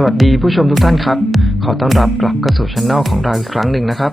สวัสดีผู้ชมทุกท่านครับ ขอต้อนรับกลับเข้าสู่ช anel ของเราอีกครั้งหนึ่งนะครับ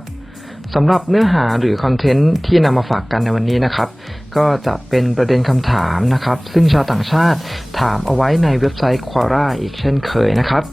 สำหรับเนื้อหาหรือคอนเทนต์ที่นำมาฝากกันในวันนี้นะครับ ก็จะเป็นประเด็นคำถามนะครับ ซึ่งชาวต่างชาติถามเอาไว้ในเว็บไซต์ Quora อีกเช่นเคยนะครับ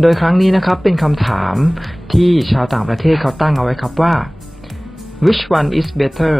โดยครั้งนี้นะครับเป็นคำถามที่ชาวต่างประเทศเขาตั้งเอาไว้ครับว่า which one is better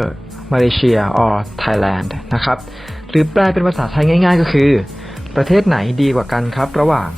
Malaysia or Thailand นะครับ หรือแปลเป็นภาษาไทยง่าย ๆ ก็คือ ประเทศไหนดีกว่ากันครับ ระหว่าง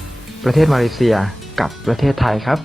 ประเทศมาเลเซียกับประเทศไทยครับ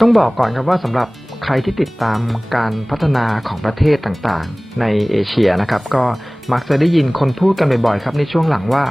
ต้องบอกก่อนครับว่าสำหรับใครที่ติดตามการพัฒนาของประเทศต่างๆ ในเอเชียนะครับ ก็มักจะได้ยินคนพูดกันบ่อยๆครับ ในช่วงหลังว่า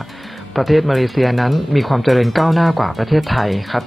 ประเทศมาเลเซียนั้นมีความเจริญก้าวหน้ากว่าประเทศไทยครับ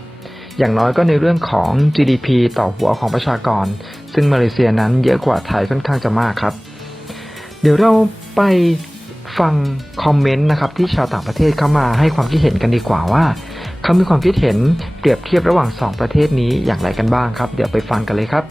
อย่างน้อยก็ในเรื่องของ GDP ต่อหัวของประชากร ซึ่งมาเลเซียนั้นเยอะกว่าไทยค่อนข้างจะมากครับ เดี๋ยวเราไป ฟังคอมเมนต์นะครับที่ชาวต่างประเทศเข้ามาให้ความคิดเห็นกันดีกว่าว่าเขามีความคิดเห็นเปรียบเทียบระหว่าง 2 ประเทศนี้อย่างไรกันบ้างครับ เดี๋ยวไปฟังกันเลยครับ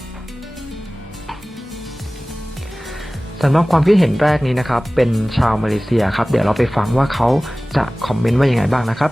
สำหรับความคิดเห็นแรกนี้นะครับ เป็นชาวมาเลเซียครับ เดี๋ยวเราไปฟังว่าเขาจะคอมเมนต์ว่ายังไงบ้างนะครับ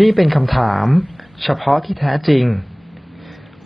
นี่เป็นคำถาม เฉพาะที่แท้จริง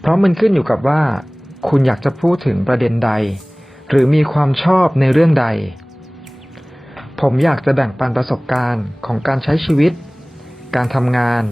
เพราะมันขึ้นอยู่กับว่า คุณอยากจะพูดถึงประเด็นใด หรือมีความชอบในเรื่องใด ผมอยากจะแบ่งปันประสบการณ์ของการใช้ชีวิต การทำงาน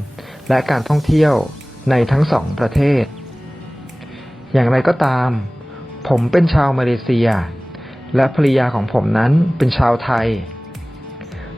และการท่องเที่ยวในทั้งสองประเทศ อย่างไรก็ตาม ผมเป็นชาวมาเลเซีย และภรรยาของผมนั้นเป็นชาวไทย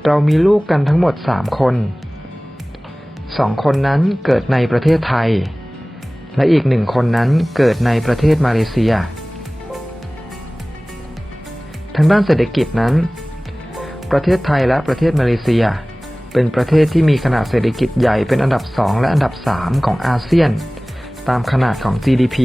เรามีลูกกันทั้งหมดสามคนสองคนนั้นเกิดในประเทศไทย และอีกหนึ่งคนนั้นเกิดในประเทศมาเลเซีย ทางด้านเศรษฐกิจนั้น ประเทศไทยและประเทศมาเลเซีย เป็นประเทศที่มีขนาดเศรษฐกิจใหญ่เป็นอันดับ 2 และอันดับ 3 ของอาเซียน ตามขนาดของ GDP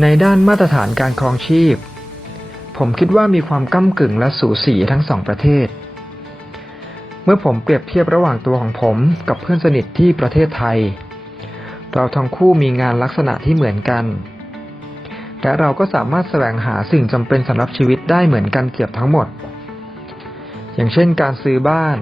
ในด้านมาตรฐานการครองชีพ ผมคิดว่ามีความก้ากึ่งและสูสีทั้งสองประเทศ เมื่อผมเปรียบเทียบระหว่างตัวของผมกับเพื่อนสนิทที่ประเทศไทย เราทั้งคู่มีงานลักษณะที่เหมือนกัน และเราก็สามารถแสวงหาสิ่งจำเป็นสำหรับชีวิตได้เหมือนกันเกือบทั้งหมด อย่างเช่นการซื้อบ้าน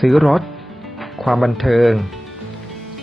ซื้อรถ ความบันเทิง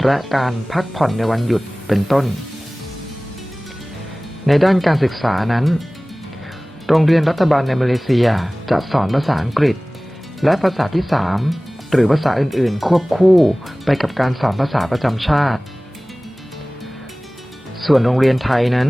และการพักผ่อนในวันหยุดเป็นต้น ในด้านการศึกษานั้น โรงเรียนรัฐบาลในมาเลเซียจะสอนภาษาอังกฤษ และภาษาที่ 3 หรือภาษาอื่นๆ ควบคู่ไปกับการสอนภาษาประจำชาติ ส่วนโรงเรียนไทยนั้น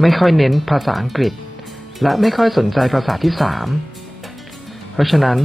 ไม่ค่อยเน้นภาษาอังกฤษ และไม่ค่อยสนใจภาษาที่ 3 เพราะฉะนั้น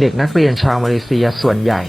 เด็กนักเรียนชาวมาเลเซียส่วนใหญ่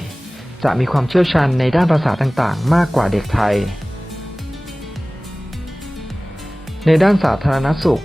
จะมีความเชี่ยวชาญในด้านภาษาต่างๆ มากกว่าเด็กไทย ในด้านสาธารณสุข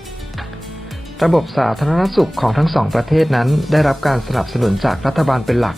ระบบสาธารณสุขของทั้งสองประเทศนั้นได้รับการสนับสนุนจากรัฐบาลเป็นหลัก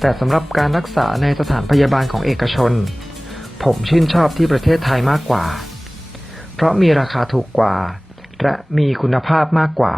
แต่สำหรับการรักษาในสถานพยาบาลของเอกชน ผมชื่นชอบที่ประเทศไทยมากกว่า เพราะมีราคาถูกกว่า และมีคุณภาพมากกว่า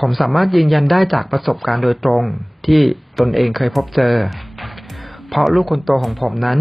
ผมสามารถยืนยันได้จากประสบการณ์โดยตรงที่ตนเองเคยพบเจอ เพราะลูกคนโตของผมนั้น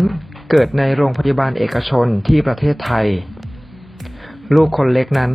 เกิดในโรงพยาบาลเอกชนที่ประเทศไทย ลูกคนเล็กนั้น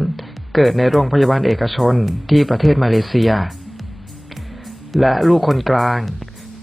เกิดในโรงพยาบาลเอกชนที่ประเทศมาเลเซีย และลูกคนกลาง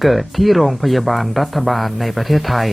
เกิดที่โรงพยาบาลรัฐบาลในประเทศไทย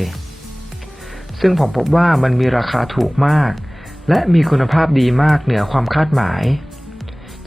ซึ่งผมพบว่ามันมีราคาถูกมาก และมีคุณภาพดีมากเหนือความคาดหมาย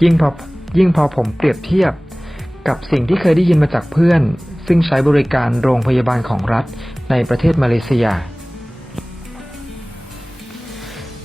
ยิ่งพอยิ่งพอผมเปรียบเทียบกับสิ่งที่เคยได้ยินมาจากเพื่อน ซึ่งใช้บริการโรงพยาบาลของรัฐในประเทศมาเลเซีย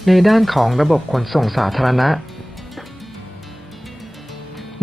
ในด้านของระบบขนส่งสาธารณะ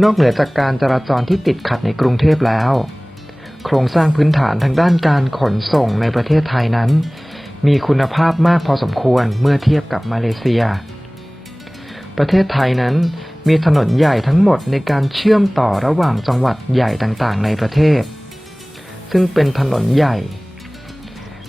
นอกเหนือจากการจราจรที่ติดขัดในกรุงเทพแล้ว โครงสร้างพื้นฐานทางด้านการขนส่งในประเทศไทยนั้น มีคุณภาพมากพอสมควรเมื่อเทียบกับมาเลเซีย ประเทศไทยนั้นมีถนนใหญ่ทั้งหมดในการเชื่อมต่อระหว่างจังหวัดใหญ่ต่างๆ ในประเทศ ซึ่งเป็นถนนใหญ่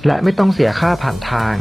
และไม่ต้องเสียค่าผ่านทาง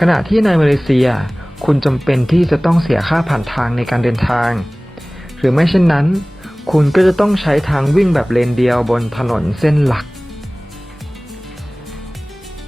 ขณะที่ในมาเลเซีย คุณจำเป็นที่จะต้องเสียค่าผ่านทางในการเดินทาง หรือไม่เช่นนั้น คุณก็จะต้องใช้ทางวิ่งแบบเลนเดียวบนถนนเส้นหลัก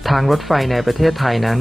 ทางรถไฟในประเทศไทยนั้น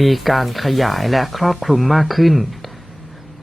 มีการขยายและครอบคลุมมากขึ้น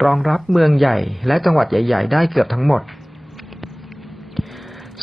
รองรับเมืองใหญ่และจังหวัดใหญ่ ๆ ได้เกือบทั้งหมด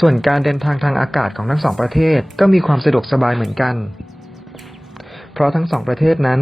ส่วนการเดินทางทางอากาศของทั้งสองประเทศก็มีความสะดวกสบายเหมือนกัน เพราะทั้งสองประเทศนั้น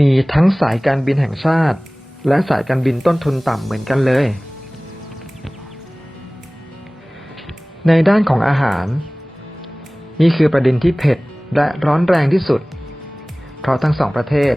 มีทั้งสายการบินแห่งชาติ และสายการบินต้นทุนต่ำเหมือนกันเลย ในด้านของอาหาร นี่คือประเด็นที่เผ็ด และร้อนแรงที่สุด เพราะทั้งสองประเทศ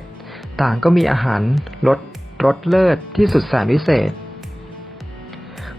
ต่างก็มีอาหารรสรสเลิศที่สุดแสนวิเศษ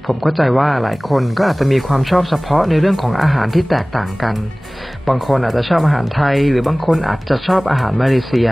ผมเข้าใจว่าหลายคนก็อาจจะมีความชอบเฉพาะในเรื่องของอาหารที่แตกต่างกัน บางคนอาจจะชอบอาหารไทย หรือบางคนอาจจะชอบอาหารมาเลเซีย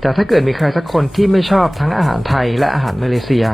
แต่ถ้าเกิดมีใครสักคนที่ไม่ชอบทั้งอาหารไทยและอาหารมาเลเซีย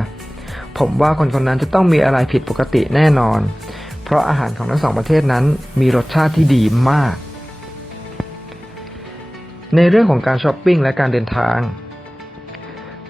ผมว่าคนคนนั้นจะต้องมีอะไรผิดปกติแน่นอน เพราะอาหารของทั้งสองประเทศนั้นมีรสชาติที่ดีมาก ในเรื่องของการช้อปปิ้งและการเดินทาง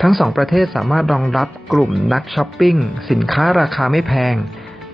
ทั้งสองประเทศสามารถรองรับกลุ่มนักช้อปปิ้งสินค้าราคาไม่แพง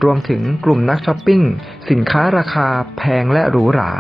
รวมถึงกลุ่มนักช้อปปิ้งสินค้าราคาแพงและหรูหรา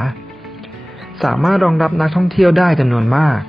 สามารถรองรับนักท่องเที่ยวได้จำนวนมาก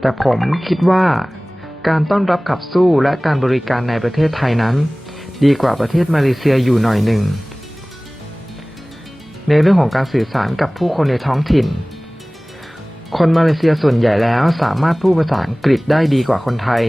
แต่ผมคิดว่าการต้อนรับขับสู้และการบริการในประเทศไทยนั้น ดีกว่าประเทศมาเลเซียอยู่หน่อยหนึ่ง ในเรื่องของการสื่อสารกับผู้คนในท้องถิ่น คนมาเลเซียส่วนใหญ่แล้วสามารถพูดภาษาอังกฤษได้ดีกว่าคนไทย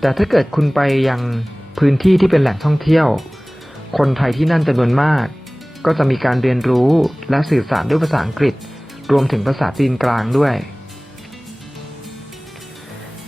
แต่ถ้าเกิดคุณไปยังพื้นที่ที่เป็นแหล่งท่องเที่ยว คนไทยที่นั่นจำนวนมาก ก็จะมีการเรียนรู้และสื่อสารด้วยภาษาอังกฤษ รวมถึงภาษาจีนกลางด้วย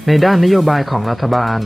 ในด้านนโยบายของรัฐบาล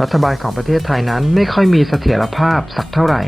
รัฐบาลของประเทศไทยนั้นไม่ค่อยมีเสถียรภาพสักเท่าไหร่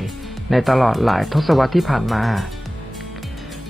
ในตลอดหลายทศวรรษที่ผ่านมา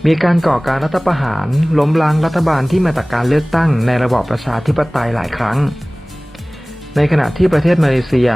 มีการก่อการรัฐประหาร ล้มล้างรัฐบาลที่มาจากการเลือกตั้งในระบอบประชาธิปไตยหลายครั้ง ในขณะที่ประเทศมาเลเซีย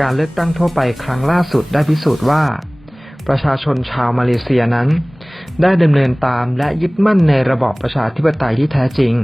การเลือกตั้งทั่วไปครั้งล่าสุดได้พิสูจน์ว่า ประชาชนชาวมาเลเซียนั้น ได้ดำเนินตามและยึดมั่นในระบอบประชาธิปไตยที่แท้จริง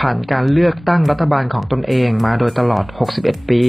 ผ่านการเลือกตั้งรัฐบาลของตนเองมาโดยตลอด 61 ปี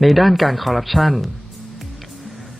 ในด้านการคอร์รัปชัน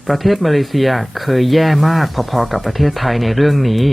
ประเทศมาเลเซียเคยแย่มากพอๆกับประเทศไทยในเรื่องนี้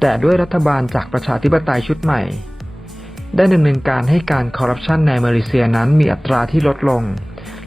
แต่ด้วยรัฐบาลจากประชาธิปไตยชุดใหม่ ได้ดำเนินการให้การคอร์รัปชันในมาเลเซียนั้นมีอัตราที่ลดลง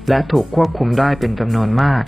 และถูกควบคุมได้เป็นจำนวนมาก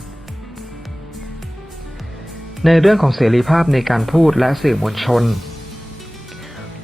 ในเรื่องของเสรีภาพในการพูดและสื่อมวลชน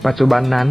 ปัจจุบันนั้น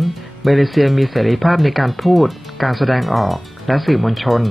มาเลเซียมีเสรีภาพในการพูด การแสดงออกและสื่อมวลชน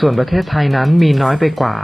ส่วนประเทศไทยนั้นมีน้อยไปกว่า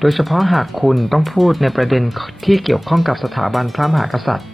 โดยเฉพาะหากคุณต้องพูดในประเด็นที่เกี่ยวข้องกับสถาบันพระมหากษัตริย์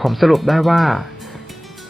ผมสรุปได้ว่า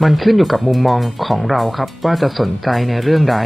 มันขึ้นอยู่กับมุมมองของเราครับว่าจะสนใจในเรื่องใด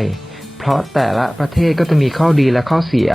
เพราะแต่ละประเทศก็จะมีข้อดีและข้อเสีย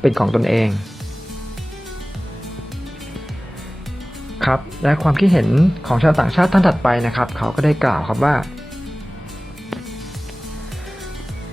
เป็นของตนเอง ครับ และความคิดเห็นของชาวต่างชาติท่านถัดไปนะครับ เขาก็ได้กล่าวครับว่า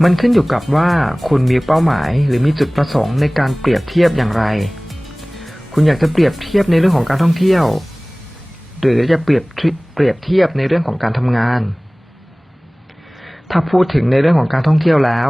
มันขึ้นอยู่กับว่าคุณมีเป้าหมายหรือมีจุดประสงค์ในการเปรียบเทียบอย่างไร คุณอยากจะเปรียบเทียบในเรื่องของการท่องเที่ยว หรือจะเปรียบเปรียบเทียบในเรื่องของการทำงาน ถ้าพูดถึงในเรื่องของการท่องเที่ยวแล้ว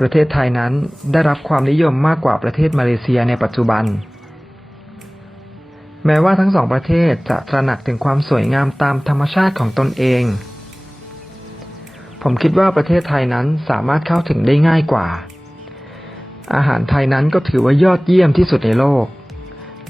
ประเทศไทยนั้นได้รับความนิยมมากกว่าประเทศมาเลเซียในปัจจุบัน แม้ว่าทั้งสองประเทศจะตระหนักถึงความสวยงามตามธรรมชาติของตนเอง ผมคิดว่าประเทศไทยนั้นสามารถเข้าถึงได้ง่ายกว่า อาหารไทยนั้นก็ถือว่ายอดเยี่ยมที่สุดในโลก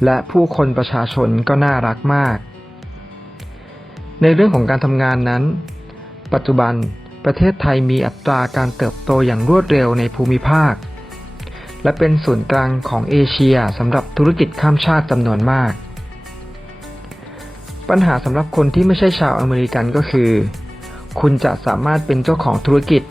และผู้คนประชาชนก็น่ารักมาก ในเรื่องของการทำงานนั้น ปัจจุบันประเทศไทยมีอัตราการเติบโตอย่างรวดเร็วในภูมิภาค และเป็นศูนย์กลางของเอเชียสำหรับธุรกิจข้ามชาติจำนวนมาก ปัญหาสำหรับคนที่ไม่ใช่ชาวอเมริกันก็คือ คุณจะสามารถเป็นเจ้าของธุรกิจ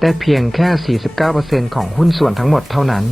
ได้เพียงแค่ 49%ของหุ้นส่วนทั้งหมดเท่านั้น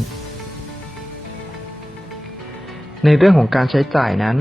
ในเรื่องของการใช้จ่ายนั้น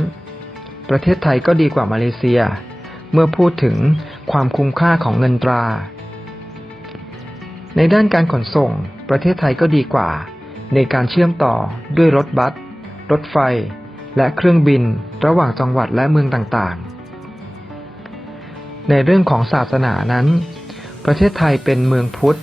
ประเทศไทยก็ดีกว่ามาเลเซีย เมื่อพูดถึงความคุ้มค่าของเงินตรา ในด้านการขนส่ง ประเทศไทยก็ดีกว่า ในการเชื่อมต่อด้วยรถบัส รถไฟ และเครื่องบินระหว่างจังหวัดและเมืองต่างๆ ในเรื่องของศาสนานั้น ประเทศไทยเป็นเมืองพุทธ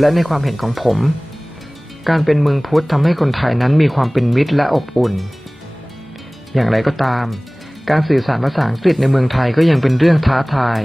และในความเห็นของผม การเป็นเมืองพุทธทำให้คนไทยนั้นมีความเป็นมิตรและอบอุ่น อย่างไรก็ตาม การสื่อสารภาษาอังกฤษในเมืองไทยก็ยังเป็นเรื่องท้าทาย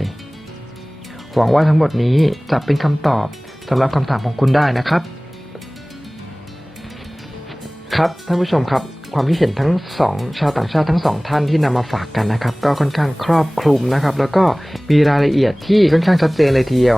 หวังว่าทั้งหมดนี้จะเป็นคำตอบสำหรับคำถามของคุณได้นะครับ ครับท่านผู้ชมครับ ความคิดเห็นทั้งสองชาวต่างชาติทั้งสองท่านที่นำมาฝากกันนะครับ ก็ค่อนข้างครอบคลุมนะครับ แล้วก็มีรายละเอียดที่ค่อนข้างชัดเจนเลยทีเดียว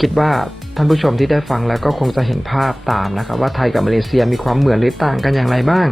คิดว่าท่านผู้ชมที่ได้ฟังแล้วก็คงจะเห็นภาพตามนะครับ ว่าไทยกับมาเลเซียมีความเหมือนหรือต่างกันอย่างไรบ้าง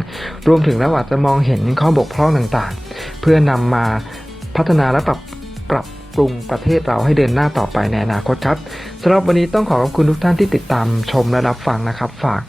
รวมถึงแล้วอาจจะมองเห็นข้อบกพร่องต่างๆ เพื่อนำมาพัฒนาและปรับปรับปรุงประเทศเราให้เดินหน้าต่อไปในอนาคตครับสำหรับวันนี้ต้องขอขอบคุณทุกท่านที่ติดตามชมและรับฟังนะครับ ฝาก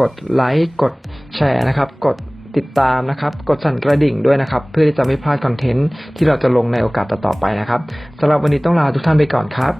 กดไลค์กดแชร์นะครับ กด ติดตามนะครับ กดสั่นกระดิ่งด้วยนะครับ เพื่อที่จะไม่พลาดคอนเทนต์ที่เราจะลงในโอกาสต่อๆไปนะครับสำหรับวันนี้ต้องลาทุกท่านไปก่อนครับ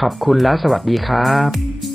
ขอบคุณและสวัสดีครับ